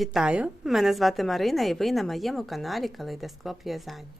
Вітаю! Мене звати Марина і ви на моєму каналі Калейдоскоп В'язання.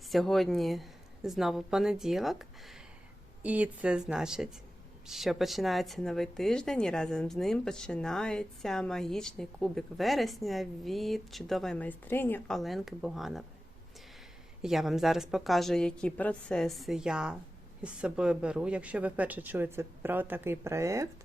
Сьогодні знову понеділок, і це значить, що починається новий тиждень, і разом з ним починається магічний кубик вересня від чудової майстрині Оленки Буганової. Я вам зараз покажу, які процеси я із собою беру. Якщо ви вперше чуєте про такий проєкт,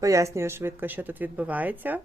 пояснюю швидко, що тут відбувається.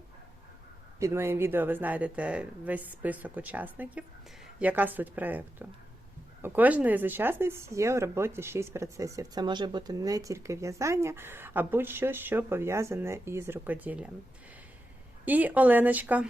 Під моїм відео ви знайдете весь список учасників. Яка суть проєкту? У кожної з учасниць є у роботі 6 процесів. Це може бути не тільки в'язання, а будь-що, що пов'язане із рукоділлям. І Оленочка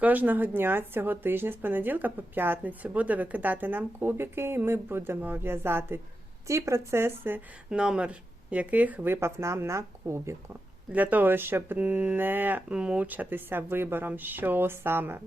кожного дня цього тижня, з понеділка по п'ятницю, буде викидати нам кубики, і ми будемо в'язати ті процеси, номер яких випав нам на кубіку. Для того, щоб не мучатися вибором, що саме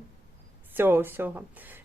з цього всього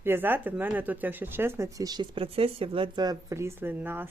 в'язати, в мене тут, якщо чесно, ці шість процесів ледве влізли на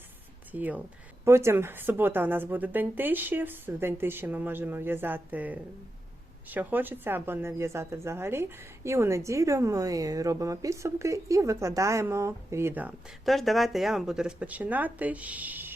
стіл. Потім субота у нас буде день тиші. В день тиші ми можемо в'язати, що хочеться, або не в'язати взагалі. І у неділю ми робимо підсумки і викладаємо відео. Тож, давайте я вам буду розпочинати,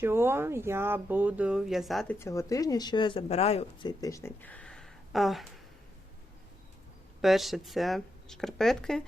що я буду в'язати цього тижня, що я забираю цей тиждень. А, Перше це шкарпетки.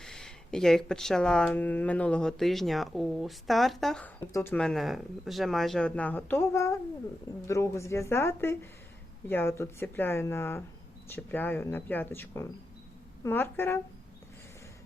Я їх почала минулого тижня у стартах. Тут в мене вже майже одна готова, другу зв'язати. Я отут ціпляю на, чіпляю на п'яточку маркера,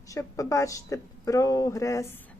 щоб побачити прогрес.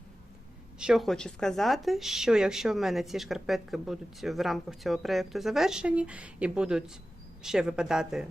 Що хочу сказати, що якщо в мене ці шкарпетки будуть в рамках цього проєкту завершені і будуть ще випадати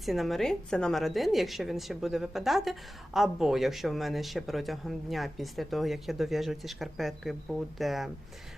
ці номери, це номер один, якщо він ще буде випадати, або якщо в мене ще протягом дня, після того, як я дов'яжу ці шкарпетки, буде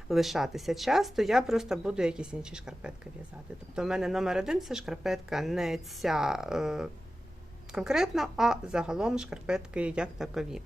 лишатися час, то я просто буду якісь інші шкарпетки в'язати. Тобто в мене номер один це шкарпетка не ця. Е, Конкретно, а загалом шкарпетки як такові,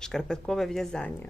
шкарпеткове в'язання.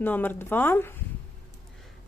Номер два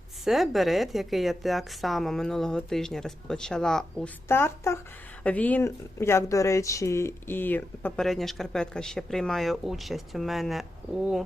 це берет, який я так само минулого тижня розпочала у стартах. Він, як до речі, і попередня шкарпетка ще приймає участь у мене у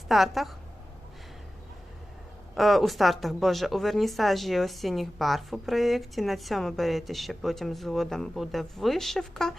стартах. Е, У стартах, боже, у вернісажі осінніх барв у проєкті. На цьому береті ще потім згодом буде вишивка.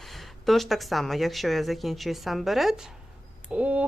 Тож, так само, якщо я закінчую сам берет у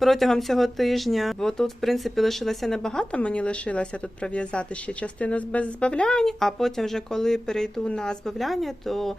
протягом цього тижня, бо тут, в принципі, лишилося небагато. Мені лишилося тут пров'язати ще частину без збавлянь, а потім, вже коли перейду на збавляння, то,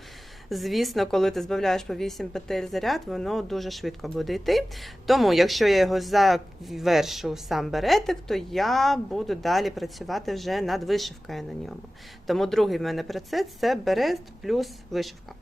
звісно, коли ти збавляєш по 8 петель заряд, воно дуже швидко буде йти. Тому, якщо я його завершу сам беретик, то я буду далі працювати вже над вишивкою на ньому. Тому другий в мене процес це берет плюс вишивка.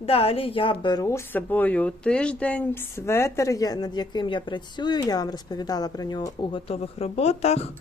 Далі я беру з собою тиждень светр, над яким я працюю. Я вам розповідала про нього у готових роботах.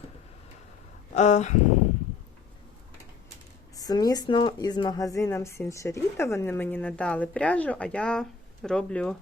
Сумісно із магазином Сіншеріта. Вони мені надали пряжу, а я роблю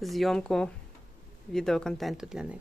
зйомку відеоконтенту для них.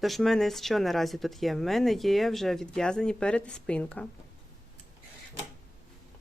Тож, в мене що наразі тут є? В мене є вже відв'язані перед і спинка.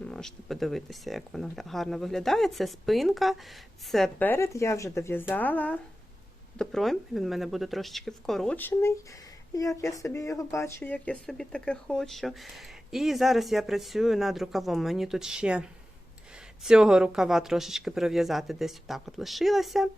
Можете подивитися, як воно гарно виглядає. Це спинка, це перед. Я вже дов'язала до пройм. Він в мене буде трошечки вкорочений, як я собі його бачу, як я собі таке хочу. І зараз я працюю над рукавом. Мені тут ще цього рукава трошечки пров'язати, десь отак от лишилося.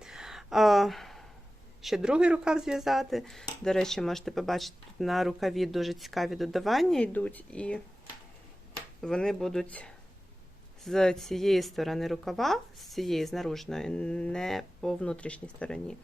Ще другий рукав зв'язати. До речі, можете побачити, тут на рукаві дуже цікаві додавання йдуть. і вони будуть з цієї сторони рукава, з цієї з наружної, не по внутрішній стороні.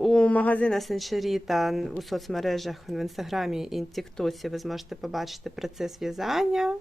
У магазина Сенчеріта у соцмережах в інстаграмі і Тіктоці ви зможете побачити процес в'язання.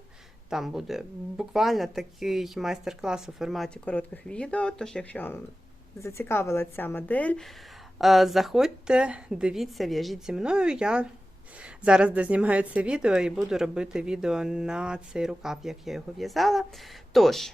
Там буде буквально такий майстер-клас у форматі коротких відео. Тож, якщо вам зацікавила ця модель, заходьте, дивіться, в'яжіть зі мною. Я Зараз дознімаю це відео і буду робити відео на цей рукав, як я його в'язала. Тож,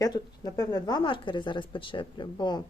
я тут, напевно, два маркери зараз почеплю, бо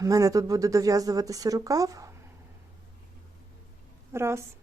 в мене тут буде дов'язуватися рукав. Раз.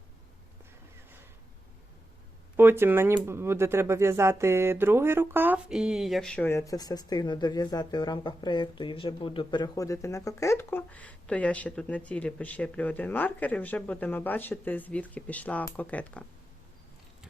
Потім мені буде треба в'язати другий рукав, і якщо я це все встигну дов'язати у рамках проєкту і вже буду переходити на кокетку, то я ще тут на тілі почеплю один маркер і вже будемо бачити, звідки пішла кокетка.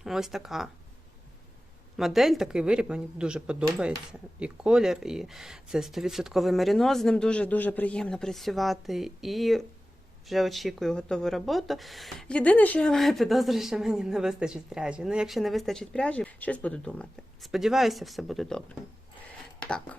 Ось така модель, такий виріб, мені дуже подобається. І колір, і це 100% маріноз, з ним дуже-дуже приємно працювати. І вже очікую готову роботу. Єдине, що я маю підозру, що мені не вистачить пряжі. Ну, якщо не вистачить пряжі, щось буду думати. Сподіваюся, все буде добре. Так.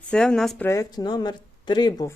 Це в нас проєкт номер 3 був.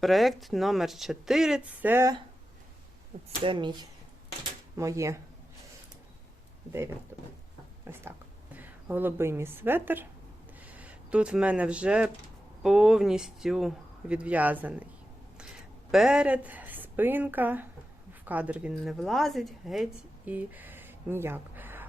Проєкт номер 4 це, це мій моє. Де він тут? Ось так. Голубий мій светр. Тут в мене вже повністю відв'язаний. Перед, спинка, в кадр він не влазить, геть і ніяк.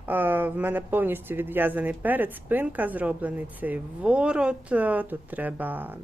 В мене повністю відв'язаний перед, спинка, зроблений цей ворот. Тут треба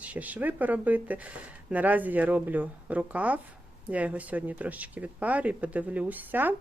ще шви поробити. Наразі я роблю рукав. Я його сьогодні трошечки відпарю і подивлюся.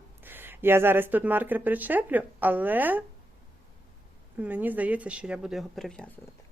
Я зараз тут маркер причеплю, але мені здається, що я буду його перев'язувати.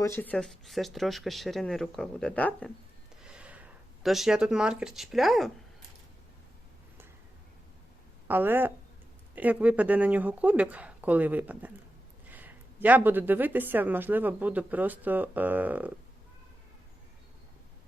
Хочеться все ж трошки ширини рукаву додати. Тож я тут маркер чіпляю, але як випаде на нього кубик, коли випаде, я буду дивитися, можливо, буду просто е,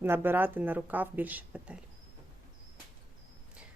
набирати на рукав більше петель.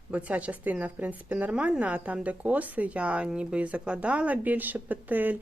Бо ця частина, в принципі, нормальна, а там, де коси, я ніби і закладала більше петель,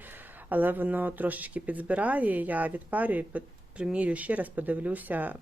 але воно трошечки підзбирає, я відпарюю примірю ще раз, подивлюся,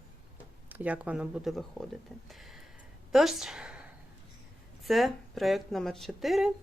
як воно буде виходити. Тож, це проєкт номер 4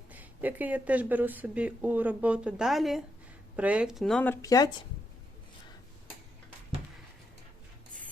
який я теж беру собі у роботу. Далі проєкт номер 5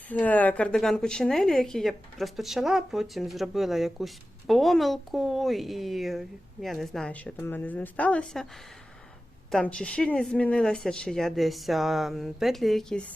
Це кардиган Кучинелі, який я розпочала, потім зробила якусь помилку, і я не знаю, що там в мене з ним сталося. Там чи щільність змінилася, чи я десь петлі якісь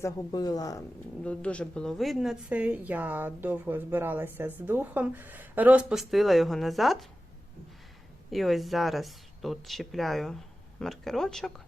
загубила. Дуже було видно це. Я довго збиралася з духом, розпустила його назад. І ось зараз тут чіпляю маркерочок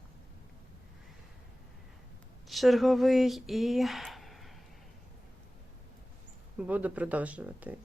черговий і буду продовжувати.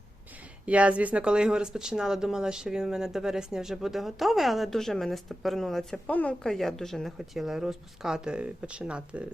Я, звісно, коли його розпочинала, думала, що він у мене до вересня вже буде готовий, але дуже мене стопорнула ця помилка. Я дуже не хотіла розпускати і починати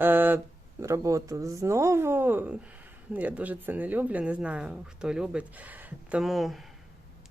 е, роботу знову. Я дуже це не люблю, не знаю, хто любить. Тому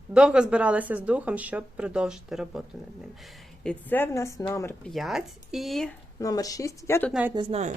довго збиралася з духом, щоб продовжити роботу над ним. І це в нас номер 5 і номер 6. Я тут навіть не знаю.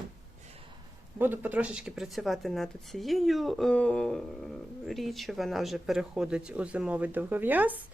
Буду потрошечки працювати над цією е, річчю, вона вже переходить у зимовий довгов'яз.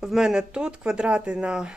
В мене тут квадрати на,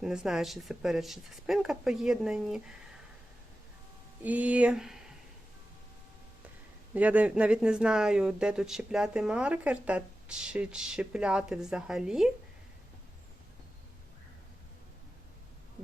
не знаю, чи це перед, чи це спинка поєднані. І я навіть не знаю, де тут чіпляти маркер, та чи чіпляти взагалі.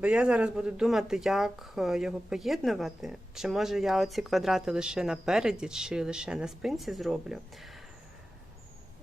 Бо я зараз буду думати, як е, його поєднувати. Чи може я оці квадрати лише напереді, чи лише на спинці зроблю,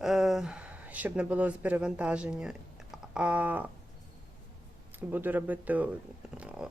е, щоб не було перевантаження. А буду робити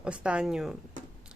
останню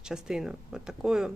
частину отакою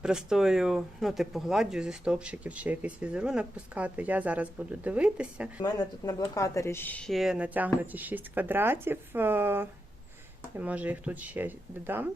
простою, ну, типу, гладдю зі стовпчиків чи якийсь візерунок пускати. Я зараз буду дивитися. У мене тут на блокаторі ще натягнуті 6 квадратів. Я може їх тут ще додам.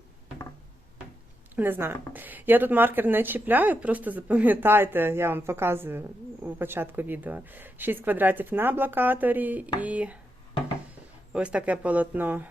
Не знаю. Я тут маркер не чіпляю, просто запам'ятайте, я вам показую у початку відео. 6 квадратів на блокаторі і ось таке полотно.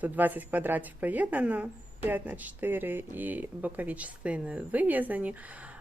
Тут 20 квадратів поєднано, 5 на 4 і бокові частини вив'язані.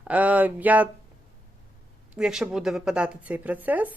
Е, Я, якщо буде випадати цей процес,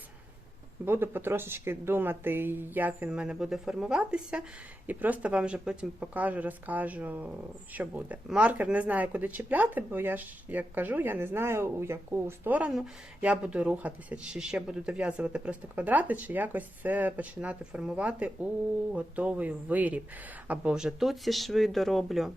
Буду потрошечки думати, як він в мене буде формуватися, і просто вам вже потім покажу, розкажу, що буде. Маркер не знаю, куди чіпляти, бо я ж, як кажу, я не знаю, у яку сторону я буду рухатися, чи ще буду дов'язувати просто квадрати, чи якось це починати формувати у готовий виріб. Або вже тут ці шви дороблю,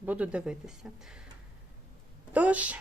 буду дивитися. Тож,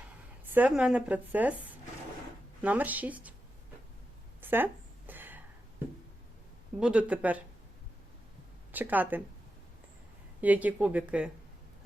це в мене процес номер 6. Все. Буду тепер чекати, які кубики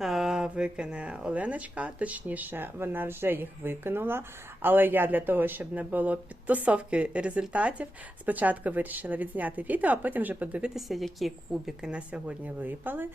е, викине Оленочка. Точніше, вона вже їх викинула. Але я для того, щоб не було підтусовки результатів, спочатку вирішила відзняти відео, а потім вже подивитися, які кубики на сьогодні випали.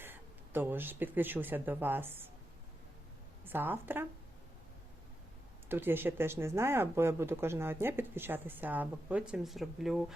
Тож підключуся до вас завтра. Тут я ще теж не знаю, або я буду кожного дня підключатися, або потім зроблю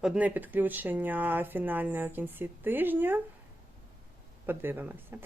одне підключення фінальне у кінці тижня. Подивимося.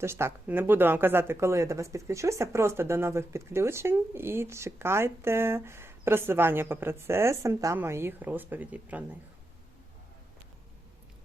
Тож так, не буду вам казати, коли я до вас підключуся, просто до нових підключень і чекайте просування по процесам та моїх розповідей про них.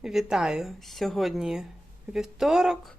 Вітаю! Сьогодні вівторок,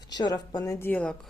вчора в понеділок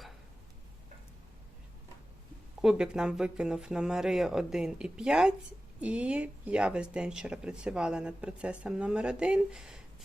Кубік нам викинув номери 1 і 5, і я весь день вчора працювала над процесом номер 1.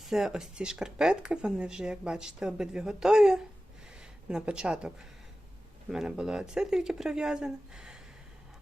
Це ось ці шкарпетки, вони вже, як бачите, обидві готові. На початок в мене було це тільки прив'язане.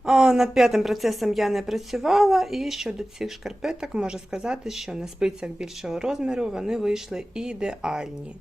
Над п'ятим процесом я не працювала, і щодо цих шкарпеток можу сказати, що на спицях більшого розміру вони вийшли ідеальні.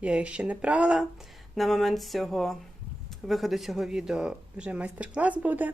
Я їх ще не прала. На момент цього виходу цього відео вже майстер-клас буде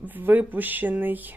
випущений.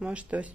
Можете ось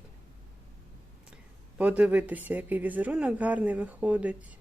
подивитися, який візерунок гарний виходить.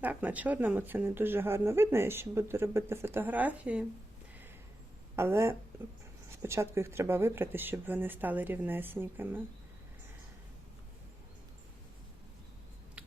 Так, на чорному це не дуже гарно видно, я ще буду робити фотографії. Але спочатку їх треба випрати, щоб вони стали рівнесенькими.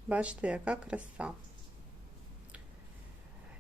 Бачите, яка краса.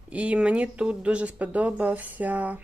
І мені тут дуже сподобався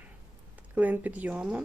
клин підйому.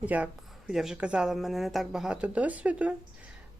Як я вже казала, в мене не так багато досвіду.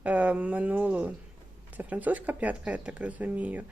Е, минулу це французька п'ятка, я так розумію.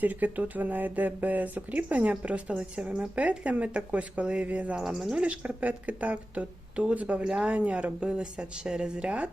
Тільки тут вона йде без укріплення, просто лицевими петлями. Так ось, коли я в'язала минулі шкарпетки, так, то тут збавляння робилося через ряд.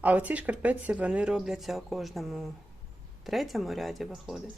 А оці шкарпетці вони робляться у кожному третьому ряді виходить.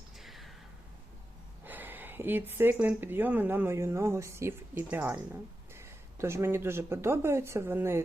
І цей клин підйому на мою ногу сів ідеально. Тож мені дуже подобаються. Вони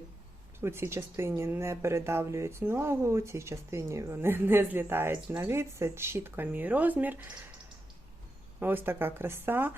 у цій частині не передавлюють ногу, у цій частині вони не злітають з ноги. Це чітко мій розмір. Ось така краса.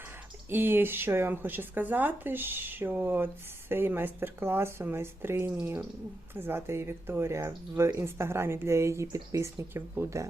І що я вам хочу сказати, що цей майстер-клас у майстрині, звати її Вікторія, в інстаграмі для її підписників буде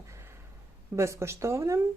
безкоштовним.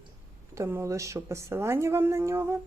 Тому лишу посилання вам на нього.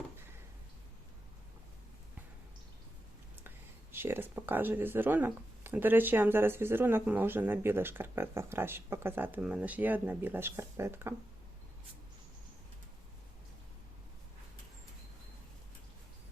Ще раз покажу візерунок. До речі, я вам зараз візерунок можу на білих шкарпетках краще показати. У мене ж є одна біла шкарпетка.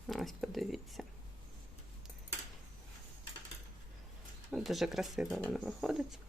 Ось подивіться. Дуже красиво воно виходить.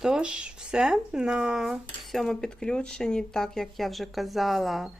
Тож, все на цьому підключенні, так як я вже казала,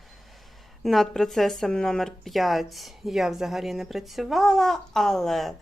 над процесом номер 5 я взагалі не працювала, але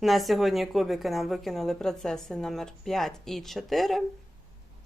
на сьогодні кубики нам викинули процеси номер 5 і 4.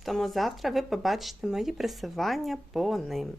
Тому завтра ви побачите мої пресування по ним.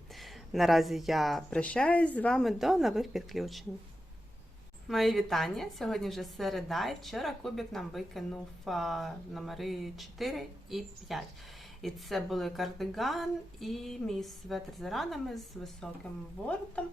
Наразі я прощаюсь з вами до нових підключень. Мої вітання. Сьогодні вже середа, і вчора кубик нам викинув номери 4 і 5. І це були кардиган і мій светр з ранами з високим воротом.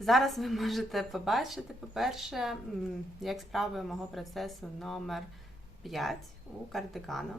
Зараз ви можете побачити, по-перше, як справи мого процесу номер 5 у кардигана.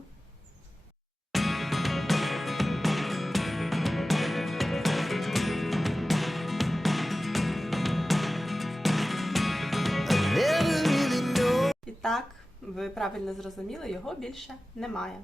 Так, ви правильно зрозуміли, його більше немає.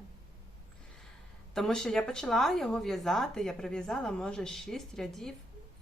Тому що я почала його в'язати, я пров'язала, може, 6 рядів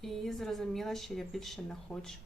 і зрозуміла, що я більше не хочу.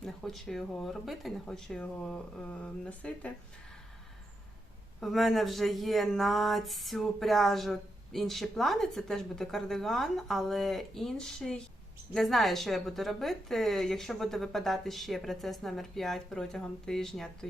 Не хочу його робити, не хочу його е, носити. В мене вже є на цю пряжу інші плани, це теж буде кардиган, але інший. Не знаю, що я буду робити. Якщо буде випадати ще процес номер 5 протягом тижня, то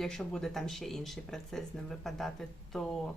якщо буде там ще інший процес з ним випадати, то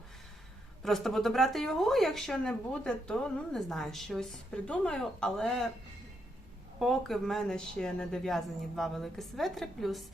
Просто буду брати його, якщо не буде, то ну не знаю, щось придумаю, але поки в мене ще не дов'язані два великі светри, плюс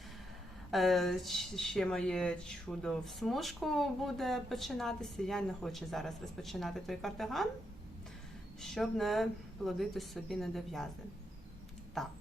е, ще моє чудо в смужку буде починатися. Я не хочу зараз розпочинати той кардиган, щоб не плодити собі недов'язи. Так.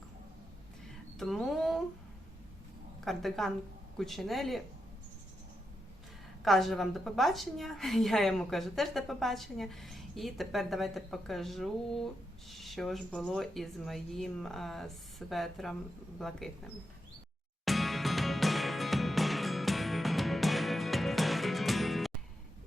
Тому кардиган Кучинелі каже вам до побачення. Я йому кажу теж до побачення. І тепер давайте покажу, що ж було із моїм е, светром блакитним.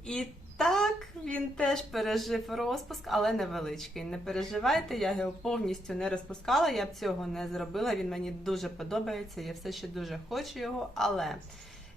І так він теж пережив розпуск, але невеличкий. Не переживайте, я його повністю не розпускала, я б цього не зробила. Він мені дуже подобається, я все ще дуже хочу його. Але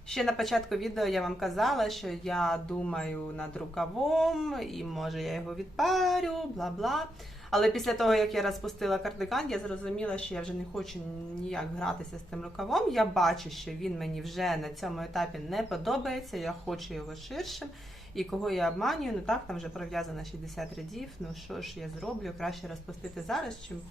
ще на початку відео я вам казала, що я думаю над рукавом, і може я його відпарю, бла бла. Але після того, як я розпустила кардиган, я зрозуміла, що я вже не хочу ніяк гратися з тим рукавом. Я бачу, що він мені вже на цьому етапі не подобається. Я хочу його ширшим. І кого я обманюю, ну так, там вже пров'язано 60 рядів. Ну що ж я зроблю? Краще розпустити зараз,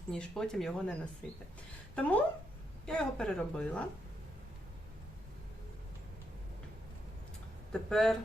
ніж потім його не носити. Тому я його переробила. Тепер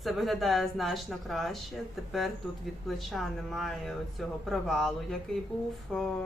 це виглядає значно краще. Тепер тут від плеча немає оцього провалу, який був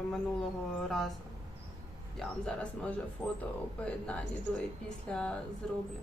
минулого разу. Я вам зараз може фото у поєднанні до і після зроблю.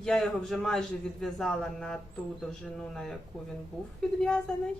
Я його вже майже відв'язала на ту довжину, на яку він був відв'язаний.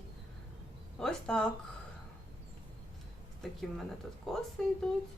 Ось так. Такі в мене тут коси йдуть.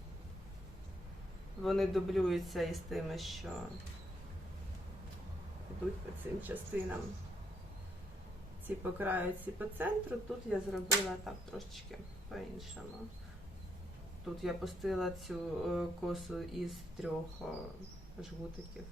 Вони дублюються із тими, що йдуть по цим частинам. Ці по краю, ці по центру. Тут я зробила так трошечки по-іншому. Тут я пустила цю е, косу із трьох е, жгутиків.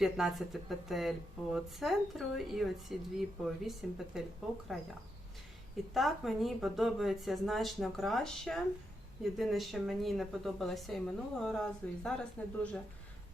З 15 петель по центру і оці дві по 8 петель по краях. І так мені подобається значно краще. Єдине, що мені не подобалося і минулого разу, і зараз не дуже.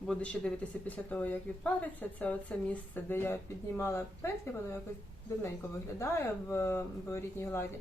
Буду ще дивитися після того, як відпариться. Це оце місце, де я піднімала петлі, воно якось дивненько виглядає в, в рідній гладі.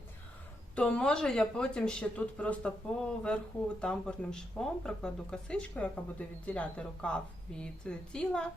То може я потім ще тут просто поверху тамбурним швом прокладу косичку, яка буде відділяти рукав від тіла.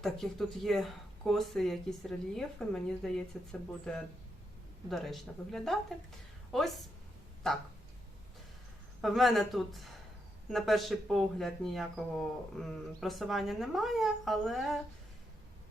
Так як тут є коси, якісь рельєфи, мені здається, це буде доречно виглядати. Ось так. В мене тут, на перший погляд, ніякого просування немає, але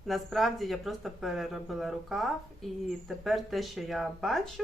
насправді я просто переробила рукав, і тепер те, що я бачу,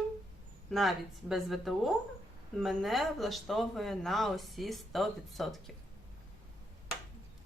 навіть без ВТО, мене влаштовує на усі 100%.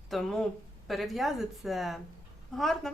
Тому перев'язи це гарно.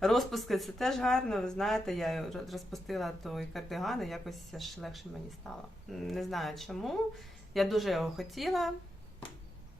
Розпуски це теж гарно. Ви знаєте, я ро- розпустила той кардиган і якось аж легше мені стало. Не знаю чому. Я дуже його хотіла,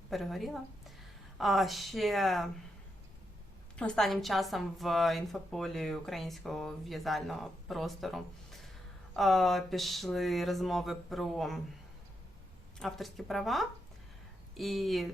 перегоріла. А ще останнім часом в інфополі українського в'язального простору е, пішли розмови про авторські права. І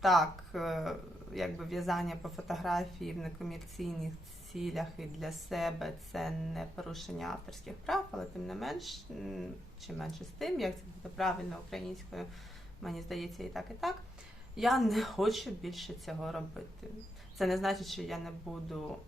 так, е, якби в'язання по фотографії в некомерційних цілях і для себе це не порушення авторських прав, але тим не менш, чи менше з тим, як це буде правильно українською, мені здається, і так, і так. Я не хочу більше цього робити. Це не значить, що я не буду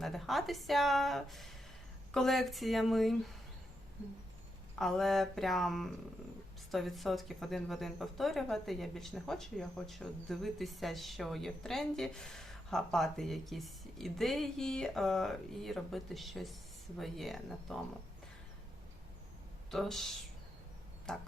надихатися колекціями, але прям 100% один в один повторювати я більш не хочу. Я хочу дивитися, що є в тренді, хапати якісь ідеї е, і робити щось своє на тому. Тож, так.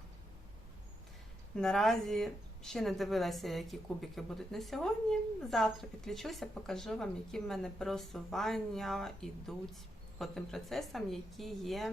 Наразі ще не дивилася, які кубики будуть на сьогодні. Завтра підключуся, покажу вам, які в мене просування йдуть по тим процесам, які є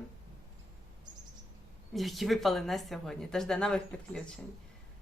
які випали на сьогодні. Тож до нових підключень.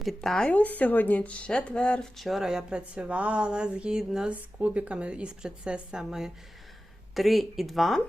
Вітаю! Сьогодні четвер. Вчора я працювала згідно з кубиками і з процесами 3 і 2.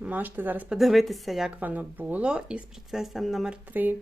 Можете зараз подивитися, як воно було із процесом номер 3.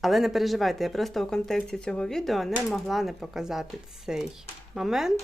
Але не переживайте, я просто у контексті цього відео не могла не показати цей момент.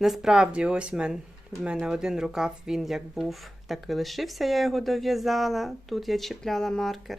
Насправді, ось мен, в мене один рукав, він як був, так і лишився, я його дов'язала. Тут я чіпляла маркер.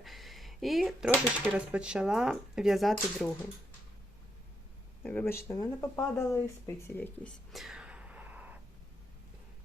І трошечки розпочала в'язати другий. Вибачте, в мене попадали списі якісь.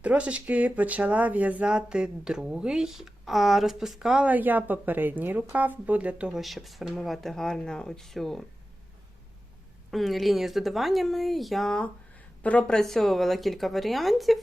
Трошечки почала в'язати другий, а розпускала я попередній рукав, бо для того, щоб сформувати гарно оцю лінію з додаваннями, я пропрацьовувала кілька варіантів.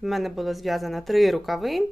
В мене було зв'язано три рукави.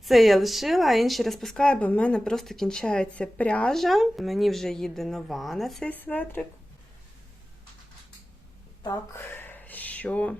Це я лишила, а інші розпускаю, бо в мене просто кінчається пряжа. Мені вже їде нова на цей светрик. Так, що,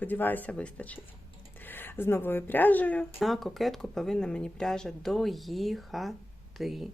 сподіваюся, вистачить. З новою пряжею на кокетку повинна мені пряжа доїхати.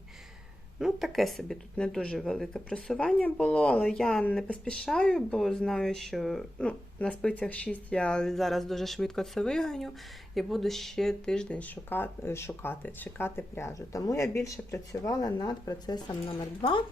Ну, таке собі тут не дуже велике просування було, але я не поспішаю, бо знаю, що ну, на спицях 6 я зараз дуже швидко це виганю і буду ще тиждень шукати, шукати, чекати пряжу. Тому я більше працювала над процесом номер 2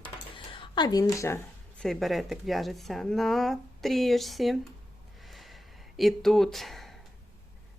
а він вже, цей беретик в'яжеться на трієчці. І тут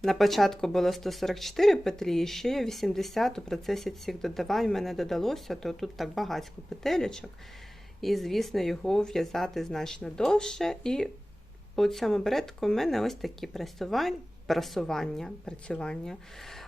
на початку було 144 петлі, і ще 80 у процесі цих додавань мене додалося, то тут так багатько петелечок. І, звісно, його в'язати значно довше. І по цьому беретку в мене ось такі пресування, прасування, працювання.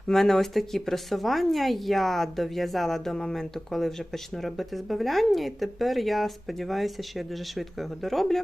В мене ось такі просування. Я дов'язала до моменту, коли вже почну робити збавляння, і тепер я сподіваюся, що я дуже швидко його дороблю.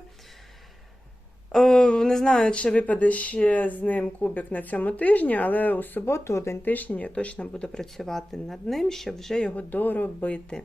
Не знаю, чи випаде ще з ним кубик на цьому тижні, але у суботу, у день тижня, я точно буду працювати над ним, щоб вже його доробити.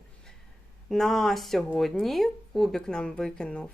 На сьогодні кубик нам викинув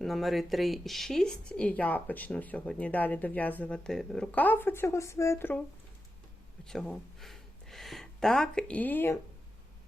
номери 3 і 6, і я почну сьогодні далі дов'язувати рукав цього светру. Оцього. Так, і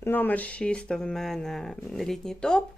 номер 6 в мене літній топ.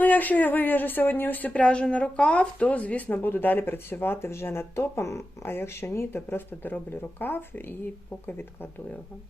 Ну, якщо я вив'яжу сьогодні усю пряжу на рукав, то, звісно, буду далі працювати вже над топом, а якщо ні, то просто дороблю рукав і поки відкладу його.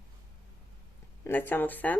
На цьому все.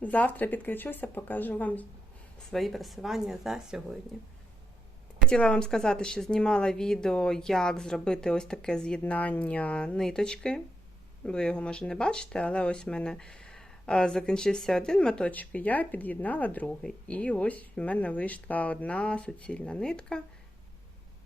Завтра підключуся, покажу вам свої просування за сьогодні. Хотіла вам сказати, що знімала відео, як зробити ось таке з'єднання ниточки. Ви його може не бачите, але ось в мене закінчився один моточок, і я під'єднала другий. І ось в мене вийшла одна суцільна нитка.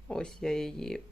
Ось я її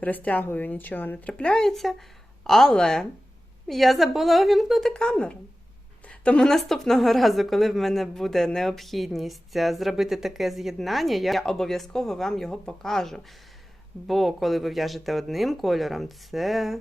розтягую, нічого не трапляється. Але я забула увімкнути камеру. Тому наступного разу, коли в мене буде необхідність е, зробити таке з'єднання, я обов'язково вам його покажу. Бо коли ви в'яжете одним кольором, це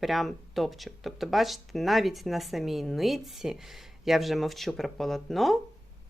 прям топчик. Тобто, бачите, навіть на самій нитці, я вже мовчу про полотно,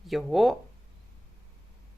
його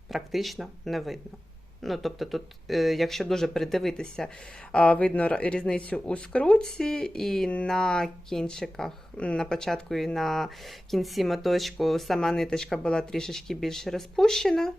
практично не видно. Ну, тобто, тут, е, якщо дуже придивитися, видно різницю у скруці і на кінчиках, на початку і на кінці моточку сама ниточка була трішечки більше розпущена.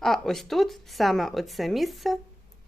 А ось тут саме оце місце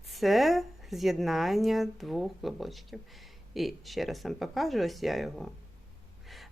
це з'єднання двох клубочків. І ще раз вам покажу, ось я його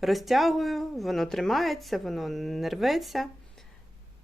розтягую, воно тримається, воно не рветься.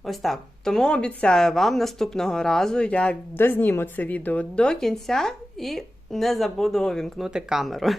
Ось так. Тому обіцяю вам наступного разу я дозніму це відео до кінця і не забуду увімкнути камеру.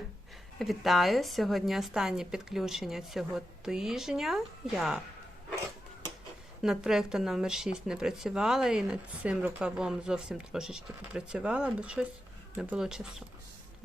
Вітаю! Сьогодні останнє підключення цього тижня. Я над проєктом номер 6 не працювала і над цим рукавом зовсім трошечки попрацювала, бо щось не було часу.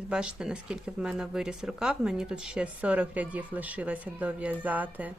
Бачите, наскільки в мене виріс рукав. Мені тут ще 40 рядів лишилося дов'язати.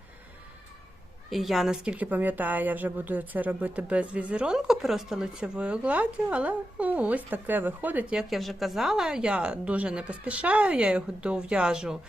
І я, наскільки пам'ятаю, я вже буду це робити без візерунку, просто лицевою гладдю, але ну, ось таке виходить. Як я вже казала, я дуже не поспішаю, я його дов'яжу.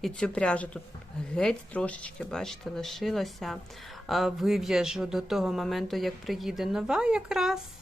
І цю пряжу тут геть трошечки, бачите, лишилося. Вив'яжу до того моменту, як приїде нова якраз.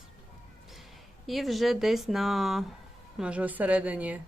І вже десь на, може, у середині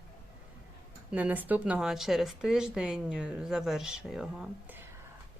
не наступного, а через тиждень е, завершу його.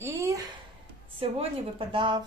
І сьогодні випадав.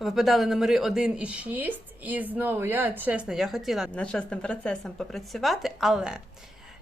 Випадали номери 1 і 6, і знову я чесно, я хотіла над шостим процесом попрацювати, але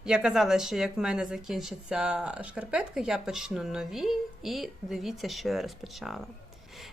Я казала, що як в мене закінчаться шкарпетки, я почну нові і дивіться, що я розпочала.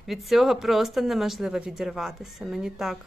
Від цього просто неможливо відірватися. Мені так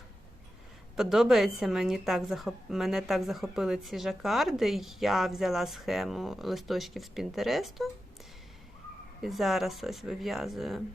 подобається, мені так захоп... мене так захопили ці жакарди. Я взяла схему листочків з Пінтересту. І зараз ось вив'язую.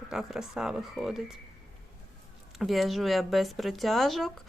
Така краса виходить. В'яжу я без протяжок.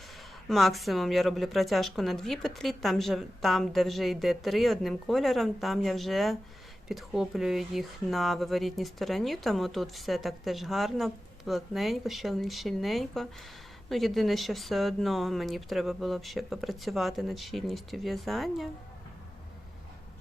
Максимум я роблю протяжку на дві петлі, там, же, там де вже йде три одним кольором, там я вже підхоплюю їх на виворітній стороні, тому тут все так теж гарно, плотненько, щільненько. Ну, єдине, що все одно мені б треба було б ще попрацювати над щільністю в'язання.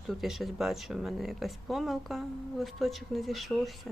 Тут я щось бачу, у мене якась помилка, листочок не зійшовся.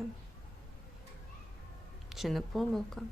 Чи не помилка?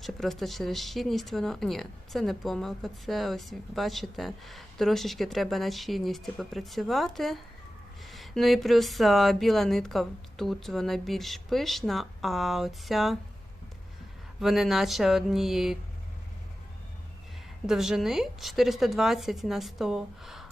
Чи просто через щільність воно. Ні, це не помилка. Це ось, бачите, трошечки треба над щільністю попрацювати. Ну і плюс а, біла нитка тут вона більш пишна, а оця вони наче однієї довжини 420 на 100,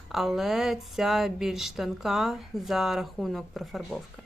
але ця більш тонка за рахунок профарбовки.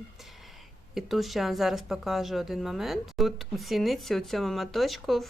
І тут ще вам зараз покажу один момент. Тут у цій у цьому моточку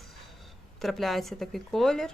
трапляється такий колір.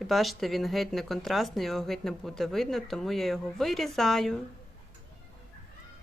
І бачите, він геть не контрастний, його геть не буде видно, тому я його вирізаю.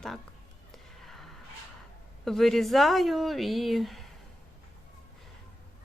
Так. Вирізаю і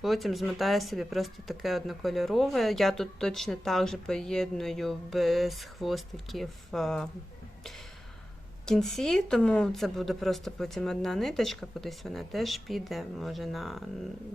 потім змотаю собі просто таке однокольорове. Я тут точно так же поєдную без хвостиків кінці, тому це буде просто потім одна ниточка, кудись вона теж піде, може на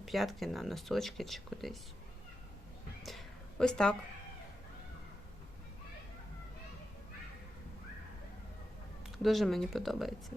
п'ятки, на носочки чи кудись. Ось так. Дуже мені подобається.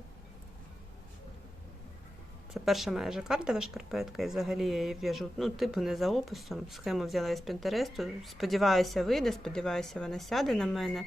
Це перша моя жакардова шкарпетка, і взагалі я її в'яжу, ну, типу, не за описом. Схему взяла із Пінтересту. Сподіваюся, вийде, сподіваюся, вона сяде на мене,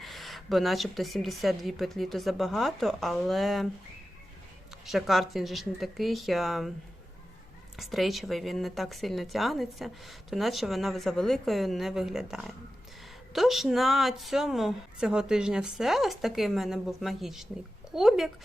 бо начебто 72 петлі то забагато, але жакард він же ж не такий а, стрейчевий, він не так сильно тягнеться, то наче вона за великою не виглядає. Тож на цьому цього тижня все. Ось такий в мене був магічний кубик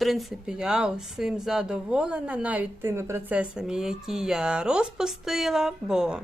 принципі, я усім задоволена, навіть тими процесами, які я розпустила, бо,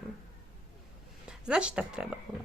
значить, так треба було.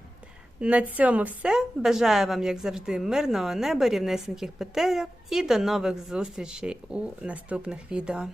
На цьому все. Бажаю вам, як завжди, мирного неба, рівнесеньких петельок і до нових зустрічей у наступних відео.